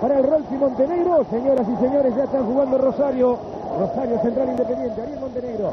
para el Rolfi Montenegro. Señoras y señores, ya están jugando Rosario. Rosario Central Independiente, Ariel Montenegro.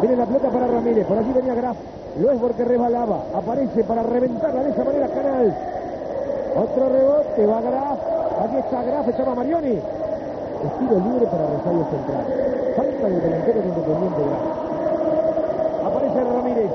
Viene la pelota para Ramírez, por allí venía Graf. Lo es porque rebalaba, aparece para reventarla de esa manera Canal. Otro rebote, va Graf. Aquí está Graf, estaba Marioni. Estilo libre para Rosario Central. Falta de delantero de Independiente Graf. Aparece Ramírez.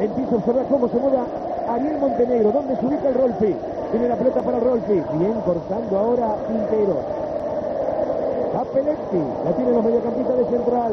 Empieza a observar cómo se mueve Ariel Montenegro. ¿Dónde se ubica el Rolfi? Tiene la pelota para Rolfi. Bien cortando ahora Quintero. Capelletti. La tienen los mediocampistas de central.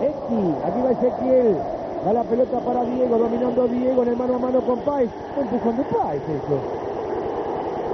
Eki. Aquí va Ezequiel. Da la pelota para Diego. Dominando Diego en el mano a mano con Pais. Empujón de Pais eso.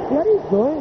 Clarito, ¿eh?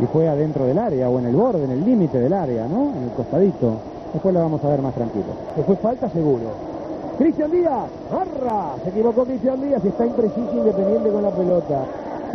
Y fue adentro del área o en el borde, en el límite del área, ¿no? En el costadito. Después lo vamos a ver más tranquilo. Que fue falta seguro. Cristian Díaz, barra. Se equivocó Cristian Díaz y está impreciso Independiente con la pelota.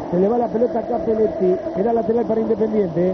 Se le va la pelota a Capelletti. Era lateral para Independiente.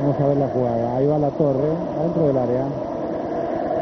Vamos a ver la jugada. Ahí va la torre, adentro del área.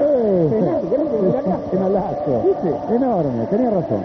Eh, penalazo. Enorme, tenía razón.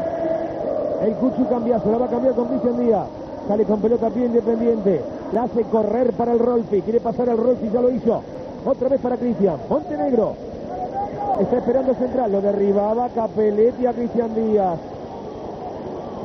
El Cuchu cambiazo, la va a cambiar con Cristian Díaz. Sale con pelota a pie Independiente. La hace correr para el Rolfi. Quiere pasar al Rolfi, ya lo hizo. Otra vez para Cristian. Montenegro. Está esperando central. Lo derribaba Capelletti a Cristian Díaz.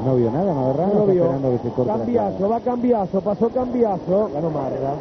No vio nada, Madorrano. No lo vio. que se Cambiazo, va cambiazo, pasó cambiazo. Ganó Marga.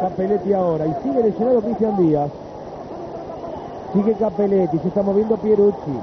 Capelletti ahora. Y sigue lesionado Cristian Díaz. Sigue Capelletti, se está moviendo Pierucci.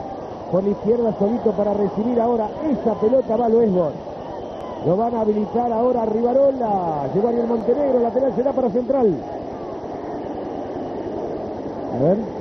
Por la izquierda solito para recibir ahora esa pelota va Luesbor. Lo van a habilitar ahora a Rivarola. Llegó Ariel Montenegro, lateral será para Central. A ver.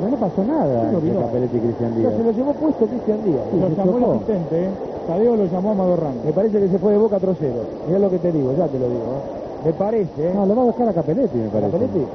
Pero no pasó nada. Capelletti y Cristian Ya Díaz. se lo llevó puesto Cristian Díaz. Sí, Lo llamó el asistente, ¿eh? Tadeo lo llamó a Madorrán. Me parece que se fue de boca trocero. Mira lo que te digo, ya te lo digo. ¿eh? Me parece, ¿eh? No, lo va a buscar a Capelletti, me parece. Capelletti.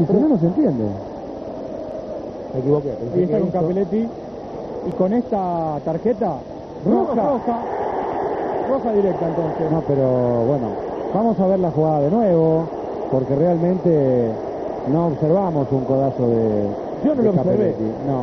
Y si no, no se entiende. Me equivoqué. pensé está con Capelletti. Y con esta tarjeta roja, Roja. roja, roja directa entonces. No, pero bueno, vamos a ver la jugada de nuevo, porque realmente no observamos un codazo de, Yo no de lo observé. No,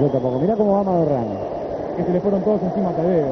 yo tampoco. Mira cómo va Madorrano. Que se le fueron todos encima a Tadeo.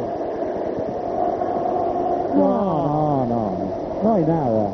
No, no, no, no hay nada.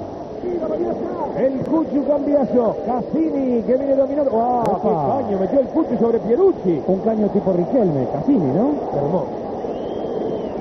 El Cuchu cambiazo. Cassini que viene dominando. ¡Ah! ¡Qué caño! Metió el Cuchu sobre Pierucci. Un caño tipo Riquelme, Cassini, ¿no? Hermoso.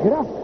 Graf.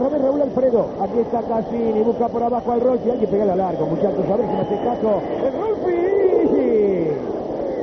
Otra vez Raúl Alfredo. Aquí está Cassini. Busca por abajo al Rolfi. Hay que pegarle al largo, muchachos. A ver si me hace caso. ¡El Rolfi!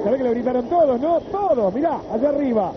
¿Sabés que lo gritaron todos, no? Todos. Mirá, allá arriba.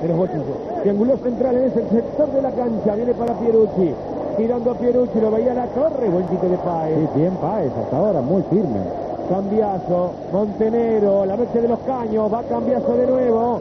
De los bolsillos. Triángulo central en ese sector de la cancha. Viene para Pierucci. Girando a Pierucci. Lo veía la torre. Buen quite de Paez. Sí, bien Páez hasta ahora, muy firme. Cambiazo, Montenegro, la noche de los caños, va Cambiazo de nuevo.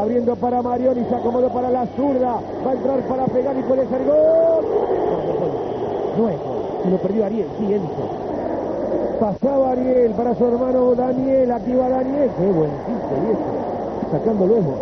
Abriendo para Marioni, se acomodó para la zurda. Va a entrar para pegar y puede ser gol. No, es gol. Lo perdió Ariel, sí. Pasaba Ariel para su hermano Daniel. Aquí va Daniel. Qué buen viejo. Sacando luego.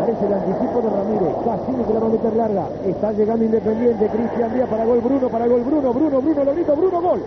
Aparece el anticipo de Ramírez. Cassini que la va a meter larga. Está llegando Independiente. Cristian Díaz para gol Bruno, para gol Bruno, Bruno, Bruno, lo grito, Bruno. ¡Gol!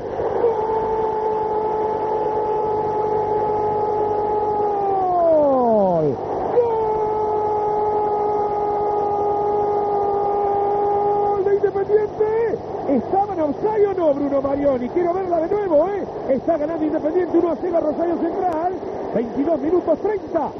¡Gol de Independiente! ¿Estaba en offside Marioni? Quiero verla de nuevo, ¿eh? Está ganando Independiente 1 a 0 a Rosario Central. 22 minutos 30.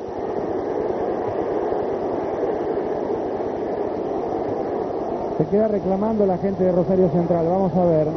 Se queda reclamando la gente de Rosario Central. Vamos a ver.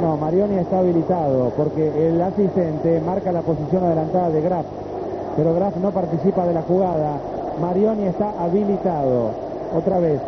No, Marioni está habilitado porque el asistente marca la posición adelantada de Graf. Pero Graf no participa de la jugada. Marioni está habilitado. Otra vez.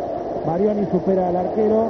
Marioni supera al arquero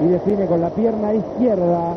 y define con la pierna izquierda.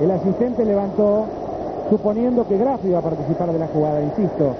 El asistente levantó suponiendo que Graf iba a participar de la jugada, insisto.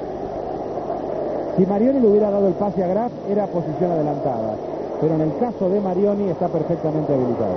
Si Marioni le hubiera dado el pase a Graf, era posición adelantada. Pero en el caso de Marioni está perfectamente habilitado.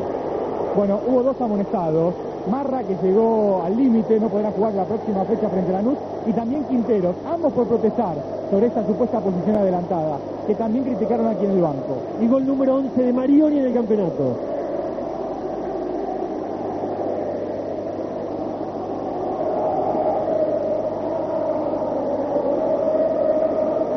Bueno, hubo dos amonestados. Marra que llegó al límite, no podrá jugar la próxima fecha frente a Lanús. Y también Quinteros, ambos por protestar sobre esta supuesta posición adelantada, que también criticaron aquí en el banco. Y gol número 11 de Marioni en el campeonato.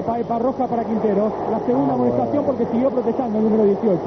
Epa, epa, roja para Quinteros. La segunda amonestación porque siguió protestando el número 18.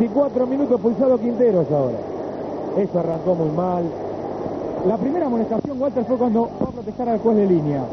24 minutos pulsado Quinteros ahora. Eso arrancó muy mal. La primera amonestación, Walter, fue cuando fue a protestar al juez de línea.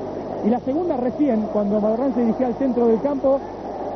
Y la segunda recién, cuando Madorrán se dirigía al centro del campo,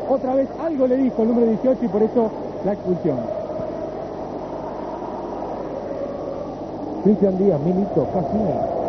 otra vez algo le dijo el número 18 y por eso la expulsión. Cristian Díaz, Milito, Cassini.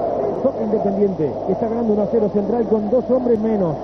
Toca Independiente, que está ganando 1 a 0 central con dos hombres menos.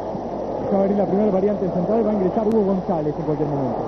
Va a abrir la primera variante del central, va a ingresar Hugo González en cualquier momento.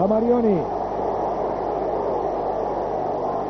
Va Marioni.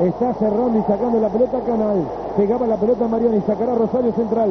Está cerrando y sacando la pelota a Canal. Pegaba la pelota a Marioni, sacará Rosario Central.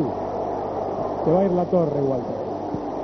Se va a ir la torre, Walter.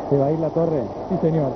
¿Se va a ir la torre? Sí, señor.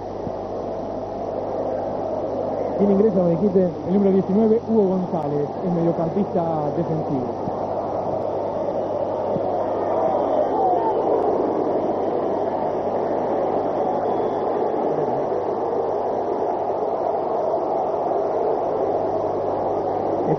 ¿Quién ingresa, me dijiste? El número 19, Hugo González, es mediocampista defensivo.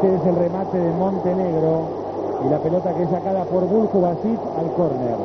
Este es el remate de Montenegro y la pelota que es sacada por Buljo Basit al córner.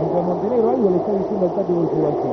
Mientras Montenegro algo le está diciendo al Tati Bulcubací.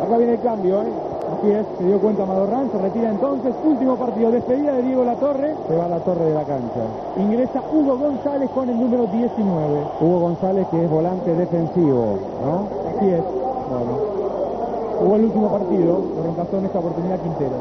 Acá viene el cambio, ¿eh? Así es, se dio cuenta Madorrán, se retira entonces. Último partido, despedida de Diego Latorre. Se va a la torre de la cancha. Ingresa Hugo González con el número 19. Hugo González que es volante defensivo, ¿no? Así es. Bueno, Jugó el último partido, lo reemplazó en esta oportunidad Quintero.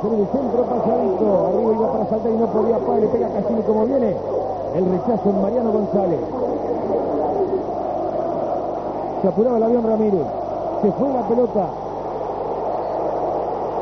Sobre el centro pasadito. Arriba iba para saltar y no podía parar. Le pega Cassini como viene. El rechazo en Mariano González. Se apuraba el avión Ramírez. Se fue la pelota.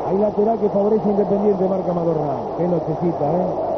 Hay lateral que favorece Independiente, marca Madorra. Qué nochecita, ¿eh?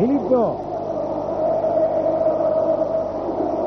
Milito.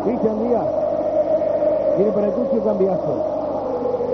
Cristian Díaz. Viene para el Cucho cambiazo.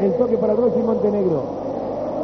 El toque para Rossi Montenegro.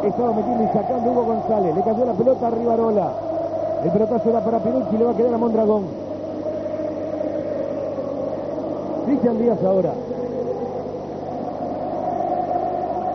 Estaba metiendo y sacando Hugo González. Le cayó la pelota a Rivarola. El pelotazo era para Pinucci y le va a quedar a Mondragón. Cristian Díaz ahora.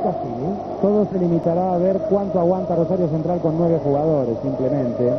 Cassini. todo se limitará a ver cuánto aguanta Rosario Central con nueve jugadores, simplemente.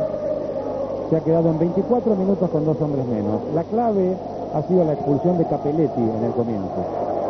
Se ha quedado en 24 minutos con dos hombres menos. La clave ha sido la expulsión de Capelletti en el comienzo.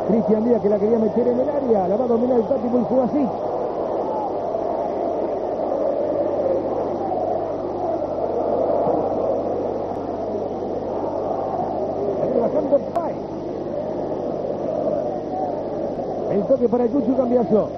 Cristian Díaz que la quería meter en el área. La va a dominar el Tati Pai. El toque para el Cucho Cambiazo.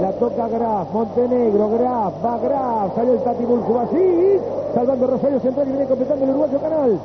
La toca Graf, Montenegro, Graf, va Graf, salió el Tati Bulcubací, salvando Rosario Central y viene completando el uruguayo Canal.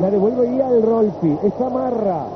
La devuelve y al Rolfi, está Marra.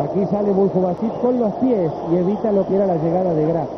Aquí sale Buljovacic con los pies y evita lo que era la llegada de Graf.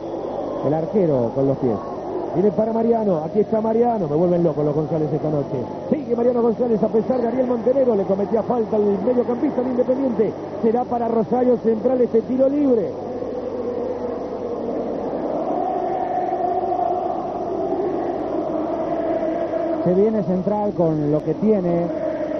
El arquero con los pies. Viene para Mariano, aquí está Mariano, me vuelven locos los González esta noche. Sigue Mariano González a pesar de Ariel Montenegro, le cometía falta el mediocampista de Independiente. Será para Rosario Central este tiro libre. Se viene central con lo que tiene,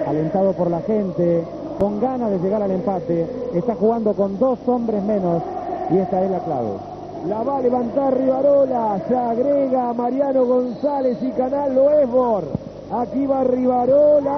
alentado por la gente, con ganas de llegar al empate. Está jugando con dos hombres menos y esta es la clave. La va a levantar Rivarola, se agrega Mariano González y Canal Loesbor. Aquí va Rivarola.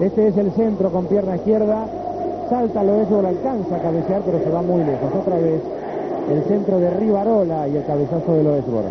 Este es el centro con pierna izquierda. Salta lo eso, lo alcanza a cabecear, pero se va muy lejos. Otra vez el centro de Rivarola y el cabezazo de Loesbor.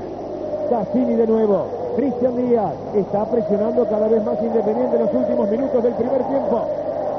Cassini de nuevo. Cristian Díaz está presionando cada vez más Independiente en los últimos minutos del primer tiempo.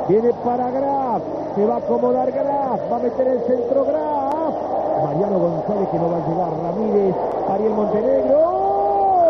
Viene para Graf. Se va a acomodar Graf. Va a meter el centro Graf. Mariano González que no va a llegar. Ramírez. Ariel Montenegro.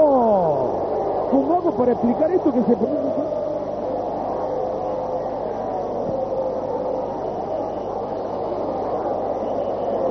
¡Oh! ¿Cómo hago para explicar esto que se pronuncia?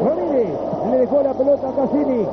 Ramírez le dejó la pelota a Cassini.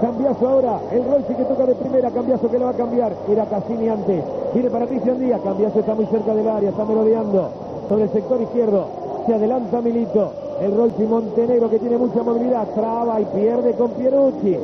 Cambiazo ahora, el Rolfi que toca de primera, cambiazo que le va a cambiar. Era Cassini antes. Viene para Cristian Díaz, cambiazo está muy cerca del área, está merodeando sobre el sector izquierdo. Se adelanta Milito. El Rolfi Montenegro que tiene mucha movilidad, traba y pierde con Pierucci.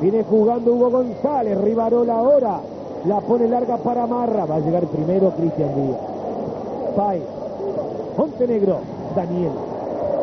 Viene jugando Hugo González, Rivarola ahora. La pone larga para Marra. Va a llegar primero Cristian Díaz. Pai. Montenegro. Daniel.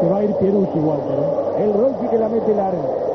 Se va a ir Pierucci igual, pero... El Rolfi que la mete larga.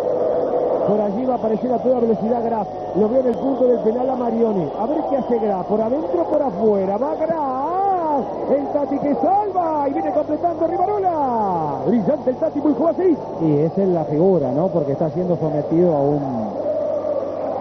Por allí va a aparecer a toda velocidad Graf. Lo veo en el punto del penal a Marioni. A ver qué hace Graf. Por adentro o por afuera. Va Graf. El Tati que salva. Y viene completando Rivarola. Brillante el Tati muy así. Y esa es la figura, ¿no? Porque está siendo sometido a un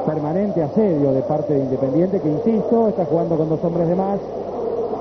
permanente asedio de parte de Independiente, que insisto, está jugando con dos hombres de más.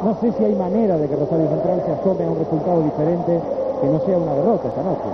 No sé si hay manera de que Rosario Central se asome a un resultado diferente que no sea una derrota esta noche.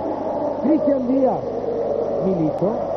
Cristian Díaz. Milito.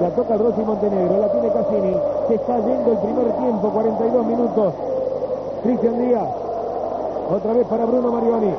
La toca el Rossi Montenegro. La tiene Cassini. Se está yendo el primer tiempo. 42 minutos. Cristian Díaz. Otra vez para Bruno Marioni.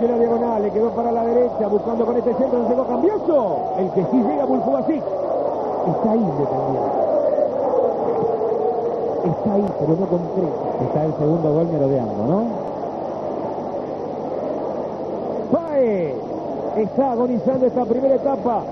Que la diagonal, le quedó para la derecha, buscando con este centro, no llegó cambiazo. El que sí llega, así. Está ahí Independiente. Está ahí, pero no concreto. Está el segundo gol merodeando, ¿no? Pae está agonizando esta primera etapa.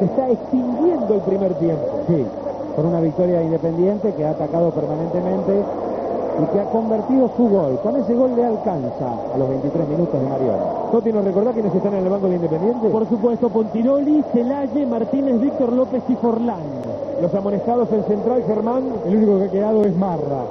Se está extinguiendo el primer tiempo. Sí, por una victoria independiente que ha atacado permanentemente y que ha convertido su gol. Con ese gol le alcanza a los 23 minutos de Mariano. Toti, ¿nos recordá quiénes están en el banco de Independiente? Por supuesto, Pontiroli, Celaye, Martínez, Víctor López y Forlán. Los amonestados en central, Germán. El único que ha quedado es Marra.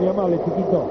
Muy amable, chiquito.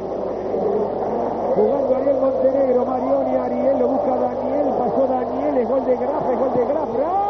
Jugando Ariel Montenegro, Marioni, Ariel, lo busca Daniel, pasó Daniel, es gol de Graf, es gol de Graf, Graf, es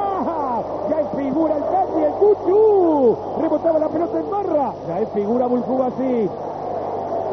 figura el Tati, el Cuchu, rebotaba la pelota en barra, ya es figura Bulcubasi,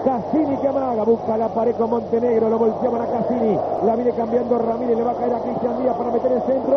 Cassini que amaga, busca la pared con Montenegro, lo voltea para Cassini, la viene cambiando Ramírez, le va a caer a Cristian Díaz para meter el centro,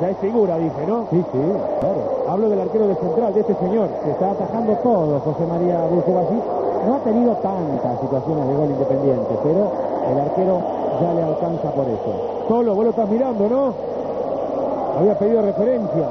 ya es figura, dice, ¿no? Sí, sí, claro. Hablo del arquero de central, de este señor. Se está atajando todo José María Bulcubasi. No ha tenido tantas situaciones de gol independiente, pero el arquero ya le alcanza por eso. Solo, vos lo estás mirando, ¿no? Había pedido referencia.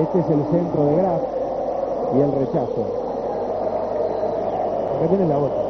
Este es el centro de Graf y el rechazo. Acá tenés la otra.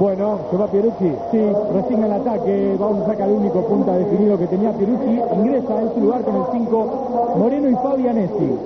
Bueno, se va Pierucci. Sí, resigna el ataque. Vamos a sacar el único punta definido que tenía Pierucci. Ingresa en su lugar con el 5 Moreno y Fabianesi.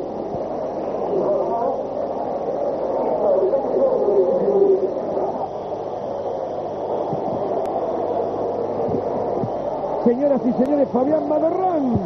Señoras y señores, Fabián Maderrán.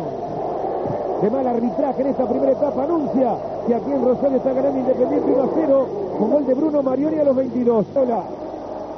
De mal arbitraje en esta primera etapa anuncia que aquí en Rosario está ganando Independiente 1 a 0 con gol de Bruno Marioni a los 22. Hola.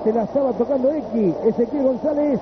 Se la estaba tocando X, Ezequiel González.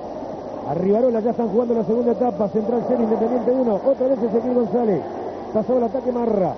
Arribarola ya están jugando la segunda etapa, Central 0, Independiente 1. Otra vez Ezequiel González. Pasó el ataque Marra.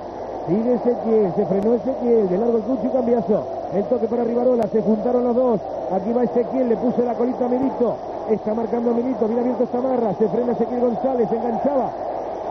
Sigue Ezequiel, se frenó Ezequiel, de largo el cucho y cambiazo. El toque para Rivarola, se juntaron los dos. Aquí va Ezequiel, le puso la colita a Milito. Está marcando Milito, bien abierto esta marra. Se frena Ezequiel González, enganchaba.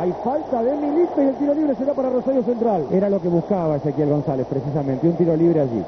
Hay falta de Milito y el tiro libre será para Rosario Central. Era lo que buscaba Ezequiel González, precisamente, un tiro libre allí.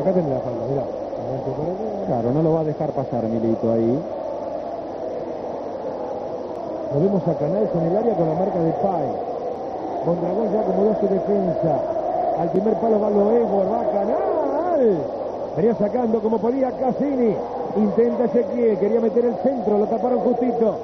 Acá tendrá falta, mirá. Claro, no lo va a dejar pasar Milito ahí. Lo vemos a Canales en el área con la marca de Pai. Mondragón ya acomodó su defensa. Al primer palo va Loebo, va Canal. Venía sacando como podía Cassini. Intenta Ezequiel, quería meter el centro, lo taparon justito.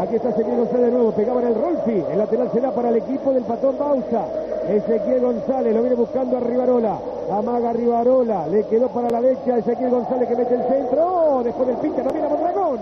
Aquí está Ezequiel González de nuevo, pegaba en el Rolfi. El lateral será para el equipo del Patón Bausa. Ezequiel González lo viene buscando a Rivarola. Amaga Rivarola, le quedó para la derecha Ezequiel González que mete el centro. Oh, después del pinche también a Mondragón.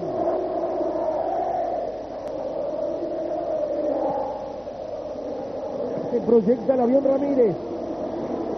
Se proyecta el avión Ramírez.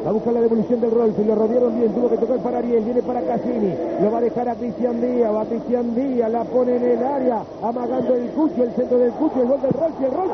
A buscar la devolución del Rolfi, lo rodearon bien, tuvo que tocar para Ariel, viene para Cassini, lo va a dejar a Cristian Díaz, va Cristian Díaz, la pone en el área, amagando el cucho, el centro del cucho, el gol del Rolfi, el gol.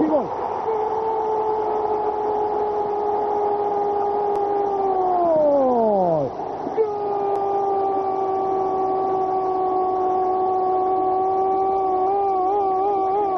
¡Gol!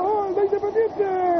¡Gol de Independiente!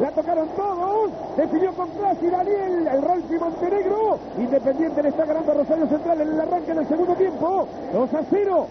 La tocaron todos, definió volvió con clase Daniel, el Rolfi Montenegro. Independiente le está ganando a Rosario Central en el arranque del segundo tiempo. 2 a 0.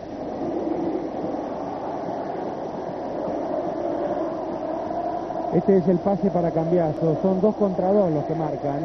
Este es el pase para Cambiazo. Son dos contra dos los que marcan.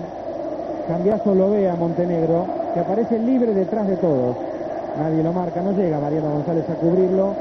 Cambiazo lo ve a Montenegro, que aparece libre detrás de todos. Nadie lo marca, no llega Mariano González a cubrirlo.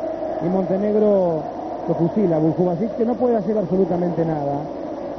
Y Montenegro lo fusila. Buljubasic que no puede hacer absolutamente nada.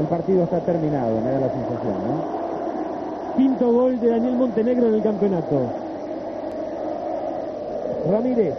El partido está terminado, me da la sensación. Quinto gol de Daniel Montenegro en el campeonato. Ramírez,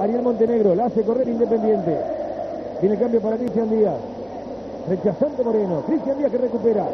Ariel Montenegro, la hace correr Independiente. Tiene cambio para Cristian Díaz. Rechazando Moreno. Cristian Díaz que recupera.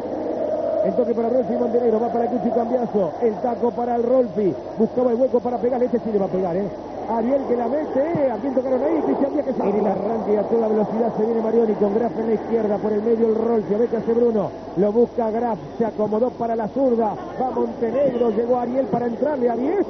El toque para Rolfi Montenegro. Va para Cuchi Cambiazo. El taco para el Rolfi. Buscaba el hueco para pegar. Este sí le va a pegar, ¿eh? Ariel que la mete. ¿A quién tocaron ahí? Cristian Díaz que sale. En el arranque a toda velocidad se viene Marioni con Graf en la izquierda. Por el medio el Rolfi. A ver qué hace Bruno. Lo busca Graf. Se acomodó para la zurda. Va Montenegro. Llegó Ariel para entrarle. Ariel.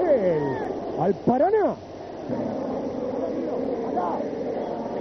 Al Paraná.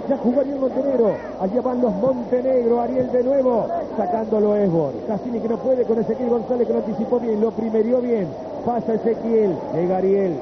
Ya jugó Ariel Montenegro. Allá van los Montenegro. Ariel de nuevo. Sacándolo Esbor. Cassini que no puede con Ezequiel González que lo anticipó bien. Lo primerió bien. Pasa Ezequiel. Llega Ariel.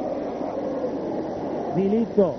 Milito.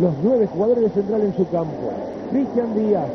Los nueve jugadores de central en su campo. Cristian Díaz.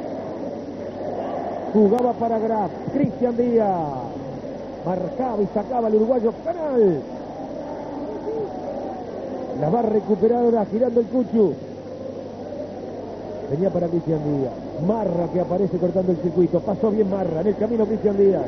Jugaba para Graf. Cristian Díaz. Marcaba y sacaba el uruguayo Canal. La va a recuperar ahora girando el Cuchu. Venía para Cristian Díaz. Marra que aparece cortando el circuito. Pasó bien Marra. En el camino Cristian Díaz.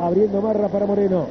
Abriendo Marra para Moreno.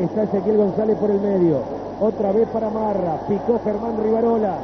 Está Ezequiel González por el medio. Otra vez para Marra. Picó Germán Rivarola.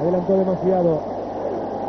Adelantó demasiado.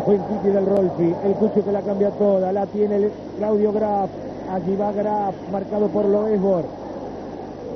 Buen Kiki del Rolfi. El Cucho que la cambia toda. La tiene Claudio Graf. Allí va Graf. Marcado por Loesbor.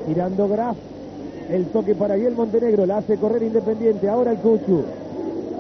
Tirando Graf. El toque para Ariel Montenegro. La hace correr Independiente. Ahora el Cuchu.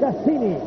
Cassini.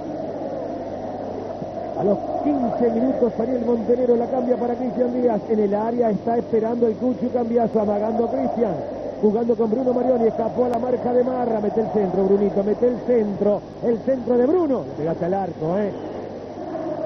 A los 15 minutos Ariel Montenegro la cambia para Cristian Díaz. En el área está esperando el Cuchu Cambiazo, amagando Cristian. Jugando con Bruno Marioni, escapó a la marca de Marra. Mete el centro, Brunito, mete el centro. El centro de Bruno. Pegaste al arco, ¿eh?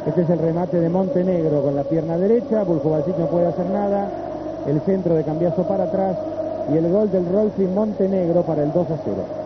Este es el remate de Montenegro con la pierna derecha. Buljubasic no puede hacer nada. El centro de Cambiazo para atrás. Y el gol del Rolfi Montenegro para el 2 a 0.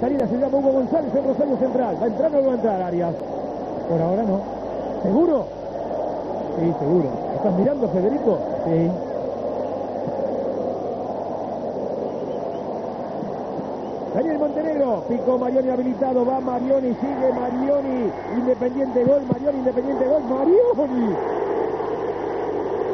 Salida se llama Hugo González en Rosario Central. ¿Va a entrar o no va a entrar, Arias? Por ahora no. ¿Seguro? Sí, seguro. ¿Estás mirando, Federico? Sí. Daniel Montenegro, picó Marioni habilitado, va Marioni, sigue Marioni, Independiente gol, Marioni, Independiente gol, Marioni.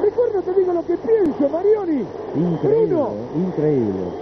Recuerda, te digo lo que pienso, Marioni. Increíble, Bruno. increíble.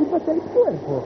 Apuntaste al cuerpo.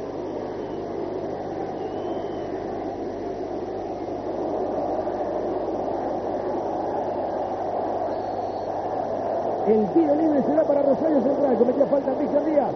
El tiro libre será para Rosario Central. Cometió falta Cristian Díaz.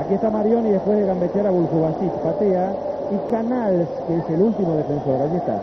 Aquí está Marioni después de gambetear a Buljubasic. Patea. Y Canals, que es el último defensor. Allí está.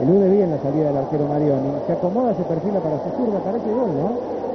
Elude bien la salida del arquero Marioni. Se acomoda, se perfila para su zurda. Parece gol, ¿no?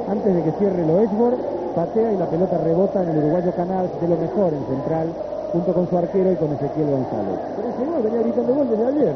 Antes de que cierre lo Esbor, patea y la pelota rebota en el uruguayo Canals, de lo mejor en central, junto con su arquero y con Ezequiel González. Pero ese gol venía gritando gol desde ayer.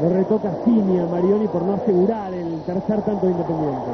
Le retoca Cini a Marioni por no asegurar el tercer tanto de Independiente.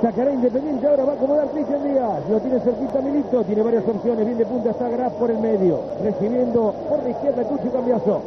Sacará Independiente, ahora va a acomodar Cristian Díaz. Lo tiene cerquita Milito, tiene varias opciones. Bien de punta está Graf por el medio. Recibiendo por la izquierda Cucho Cambiazo.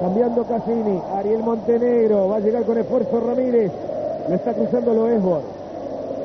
Cambiando Cassini. Ariel Montenegro. Va a llegar con esfuerzo Ramírez. Lo está cruzando Loesbor.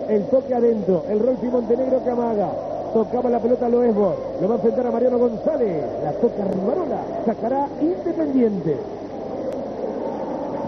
El toque adentro. El Rolfi Montenegro que amaga. Tocaba la pelota Loesbor. Lo va a enfrentar a Mariano González. La toca Rivarola. Sacará Independiente.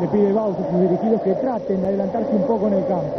Le pide Baus a sus dirigidos que traten de adelantarse un poco en el campo.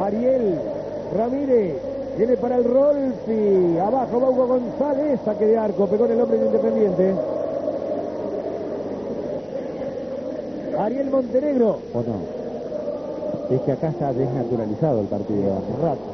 Ariel Ramírez viene para el Rolfi. Abajo va González. Saque de arco. Pegó en el hombre de Independiente. Ariel Montenegro. Es que acá está desnaturalizado el partido.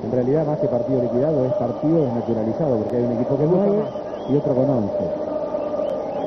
En realidad, más que partido liquidado, es partido desnaturalizado, porque hay un equipo que 9 y otro con 11.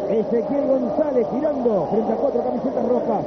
Ezequiel González girando frente a cuatro camisetas rojas.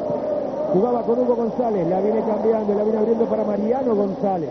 Jugaba con Hugo González, la viene cambiando, la viene abriendo para Mariano González.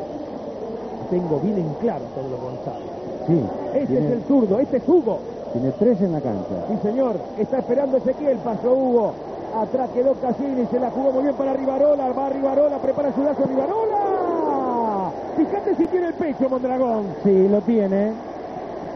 Tengo bien en claro todo lo González. Sí. Este tiene, es el zurdo, este es Hugo. tiene tres en la cancha. Sí, señor. Está esperando Ezequiel. Pasó Hugo. Atrás quedó Cassini. Se la jugó muy bien para Rivarola. Va Rivarola. Prepara su lazo Rivarola. Fíjate si tiene el pecho, Mondragón. Sí, lo tiene.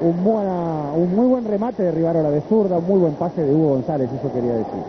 Un, buena- un muy buen remate de Rivarola de zurda, un muy buen pase de Hugo González, eso quería decir.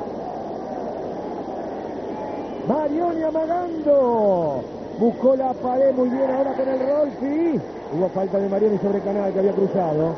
Marioni amagando. Buscó la pared muy bien ahora con el Rolfi. Hubo falta de Marioni sobre Canal que había cruzado.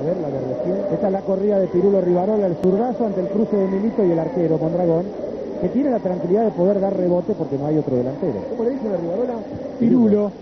A ver la de. Esta es la corrida de Pirulo Rivarola, el zurdazo ante el cruce de Milito y el arquero Mondragón, que tiene la tranquilidad de poder dar rebote porque no hay otro delantero. ¿Cómo le dicen a Rivarola? Pirulo.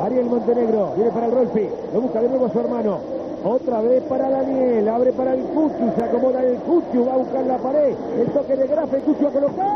Ariel Montenegro viene para el Rolfi, lo busca de nuevo su hermano. Otra vez para Daniel, abre para el Cuchu, se acomoda el Cuchu, va a buscar la pared. El toque de Grafa, el Cuchu a colocar.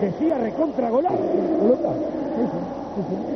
Decía recontra golazo. Coloca.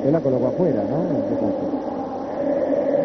Él la colocó afuera, ¿no?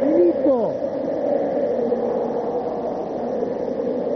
Milito.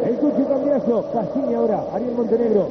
El Cuchu cambiazo. Cassini ahora. Ariel Montenegro.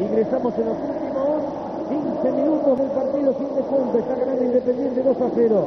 Ingresamos en los últimos 15 minutos del partido sin descuento. Está ganando Independiente 2 a 0.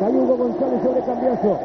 Salió Hugo González sobre cambiazo.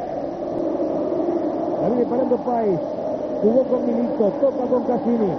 La viene parando Paez. Jugó con Milito. Toca con Cassini.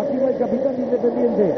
Aquí va el capitán de Independiente.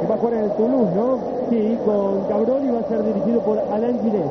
Que va a jugar en el Toulouse, ¿no? Sí, con Cabrón y va a ser dirigido por Alain Ginés.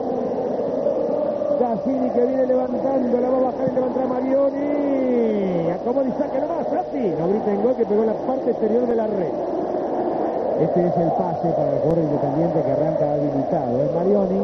Cassini que viene levantando, la va a bajar y levantar a Marioni. Acomoda y saque nomás, Sati. No grita en gol que pegó en la parte exterior de la red. Este es el pase para el jugador independiente que arranca habilitado. Es Marioni,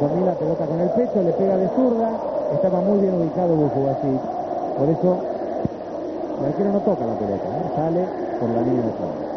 domina la pelota con el pecho, le pega de zurda, estaba muy bien ubicado Bufu así. Por eso el arquero no toca la pelota, ¿eh? sale por la línea de fondo.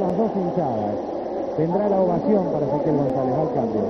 Las dos hinchadas. Tendrá la ovación para Ezequiel González, al cambio.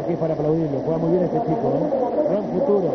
Aquí para aplaudirlo. Juega muy bien este chico, ¿eh? Gran futuro.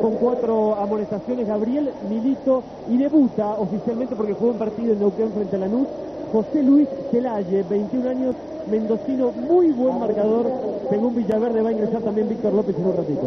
Con cuatro amonestaciones, Gabriel Milito y debuta oficialmente porque jugó un partido en Neuquén frente a Lanús. José Luis Celaye, 21 años, mendocino, muy buen marcador. Según Villaverde va a ingresar también Víctor López en un ratito.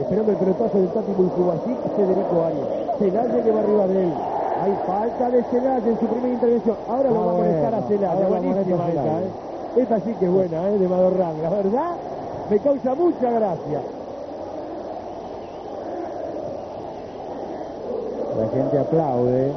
Esperando el pelotazo del Tati Bulcubasic, Federico Arias. Celaya que va arriba de él. Hay falta de Celaya en su primera intervención. Ahora lo Ah, va a molestar a Celaya. Buenísima esta, Celaya. ¿eh? Esta sí que es buena, ¿eh? De Madorrán. La verdad, me causa mucha gracia. La gente aplaude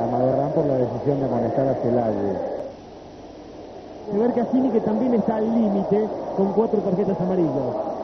a Madorrán por la decisión de amonestar a Celaye. Sever Cassini que también está al límite con cuatro tarjetas amarillas.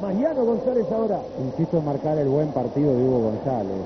Mariano González ahora. Insisto en marcar el buen partido de Hugo González.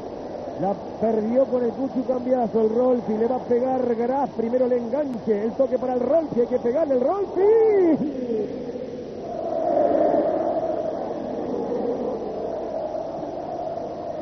La perdió con el Cuchu cambiazo el Rolfi, le va a pegar Graf, primero el enganche, el toque para el Rolfi, hay que pegarle el Rolfi.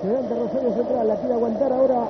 Se da ante Rosario Central, la quiere aguantar ahora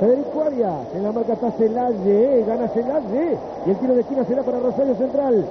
Federico Arias, en la marca está Celaye, eh, gana Celaye, y el tiro de esquina será para Rosario Central.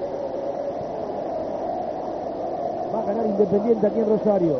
Va a ganar Independiente aquí en Rosario.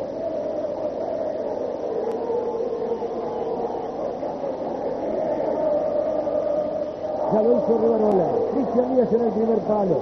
Ya lo hizo Rivarola. Cristian Díaz en el primer palo.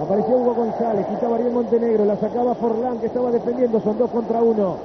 Apareció Hugo González, quitaba Ariel Montenegro, la sacaba Forlán que estaba defendiendo, son dos contra uno.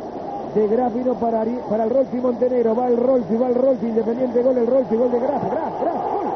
De Graf vino para, para el Rolfi Montenegro, va el Rolfi, va el Rolfi, Independiente gol, el Rolfi, gol de Graf, Graf, Graf, gol.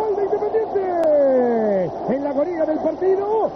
¡Gol de Independiente! En la agonía del partido,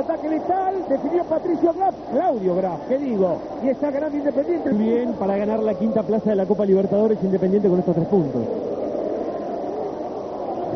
contraataque letal, definió Patricio Graf, Claudio Graf, ¿qué digo? Y está ganando Independiente. Bien para ganar la quinta plaza de la Copa Libertadores Independiente con estos tres puntos.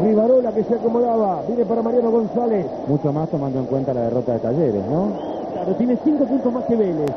Rivarola que se acomodaba, viene para Mariano González. Mucho más tomando en cuenta la derrota de Talleres, ¿no? Claro, tiene cinco puntos más que Vélez.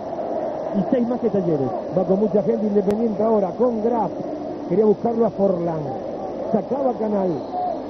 y seis más que Talleres. Va con mucha gente independiente ahora, con Graf. Quería buscarlo a Forlán. Sacaba Canal.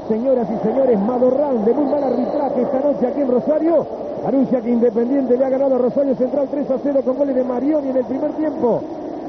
Señoras y señores, Madorrán, de muy mal arbitraje esta noche aquí en Rosario, anuncia que Independiente le ha ganado a Rosario Central 3 a 0 con goles de Marioni en el primer tiempo.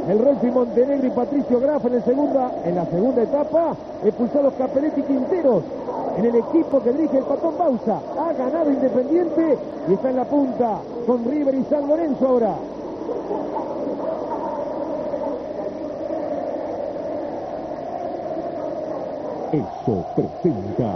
El Rolfi Montenegro y Patricio Graf en, segunda, en la segunda etapa, expulsados Capelletti y Quinteros en el equipo que dirige el Patón Bausa. Ha ganado Independiente y está en la punta con River y San Lorenzo ahora. Eso presenta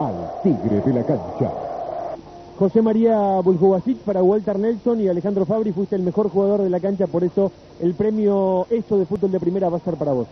al Tigre de la Cancha. José María Buljubasic para Walter Nelson y Alejandro Fabri fuiste el mejor jugador de la cancha, por eso el premio esto de fútbol de primera va a ser para vos.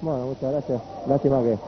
Bueno, muchas gracias. Lástima que,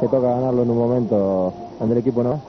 que toca ganarlo en un momento ante el equipo no.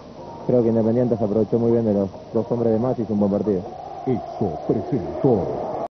Creo que Independiente se aprovechó muy bien de los dos hombres de más y hizo un buen partido. Eso presentó